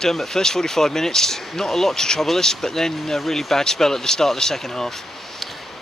Dermot, first 45 minutes, not a lot to trouble us, but then a really bad spell at the start of the second half.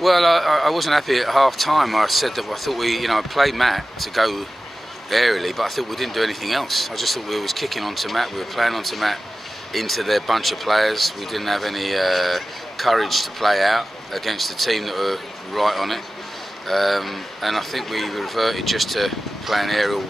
Well, I, I wasn't happy at half time. I said that I thought we, you know, I played Matt to go aerially, but I thought we didn't do anything else. I just thought we was kicking onto Matt, we were playing onto Matt into their bunch of players. We didn't have any uh, courage to play out against the team that were right on it. Um, and I think we reverted just to playing aerial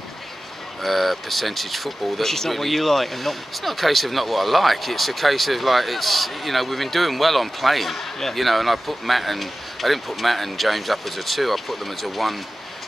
uh, percentage football. That Which is really, not what you like, and not. It's not a case of not what I like. It's a case of like it's you know we've been doing well on playing. Yeah. You know, and I put Matt and I didn't put Matt and James up as a two. I put them as a one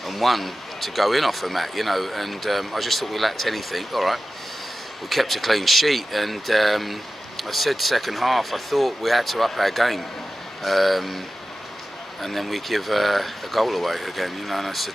and one to go in off of Matt. You know, and um, I just thought we lacked anything. All right, we kept a clean sheet, and um, I said second half I thought we had to up our game. Um, and then we give uh, a goal away again, you know. And I said,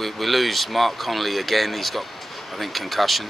we, we lose Mark Connolly again. He's got, I think, concussion.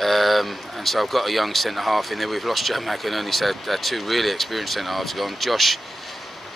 Um, and so I've got a young centre half in there. We've lost Joe McNerney, so uh, two really experienced centre halves gone. Josh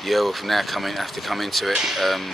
Yorwerth from now coming have to come into it. Um,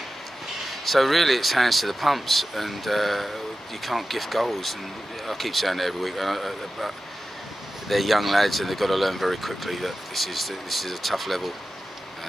so really, it's hands to the pumps, and uh, you can't gift goals. And I keep saying that every week. But they're young lads, and they've got to learn very quickly that this is this is a tough level.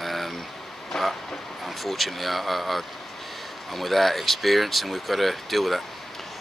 Um, but unfortunately, I, I, I'm without experience, and we've got to deal with that.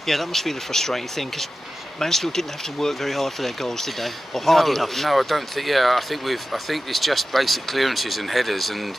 Yeah, that must be the frustrating thing because Mansfield didn't have to work very hard for their goals, did they? Or hard no, enough? No, I don't think. Yeah, I think we've. I think it's just basic clearances and headers, and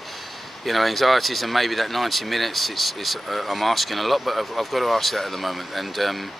you know, anxieties, and maybe that 90 minutes. It's. it's uh, I'm asking a lot, but I've, I've, got to ask that at the moment. And um,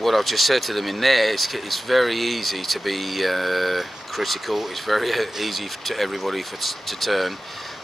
what I've just said to them in there, it's, it's very easy to be uh, critical. It's very easy to everybody for, to turn.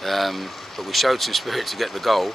Um, but we showed some spirit to get the goal.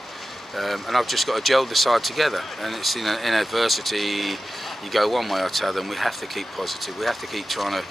Um, and I've just got to gel the side together. And it's in, in adversity, you go one way or the other, and we have to keep positive. We have to keep trying to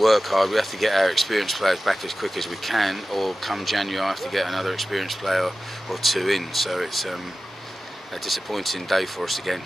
work hard. We have to get our experienced players back as quick as we can, or come January, I have to get another experienced player or two in. So it's um, a disappointing day for us again.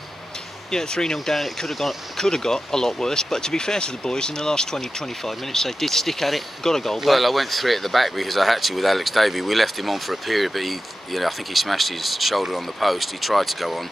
Yeah, 3 0 down, it could have, gone, could have got a lot worse. But to be fair to the boys, in the last 20 25 minutes, they did stick at it, got a goal. Back. Well, I went three at the back because I had to with Alex Davey. We left him on for a period, but he, you know, I think he smashed his shoulder on the post. He tried to go on,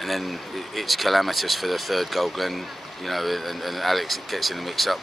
and then it's calamitous for the third goal, Glenn. You know, and, and Alex gets in the mix up.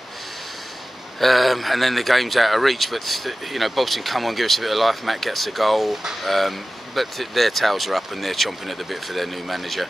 Um, and then the game's out of reach, but you know, Bolton come on, give us a bit of life. Matt gets a goal, um, but their tails are up and they're chomping at the bit for their new manager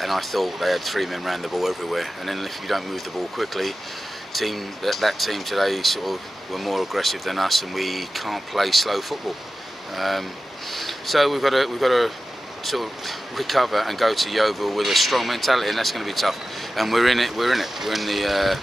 and I thought they had three men around the ball everywhere. And then if you don't move the ball quickly, team that, that team today sort of were more aggressive than us, and we can't play slow football. Um, so we've got to we've got to sort of recover and go to Yeovil with a strong mentality, and that's going to be tough. And we're in it. We're in it. We're in the uh,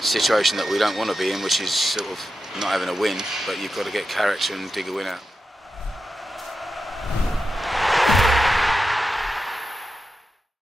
situation that we don't want to be in, which is sort of not having a win. But you've got to get character and dig a win out.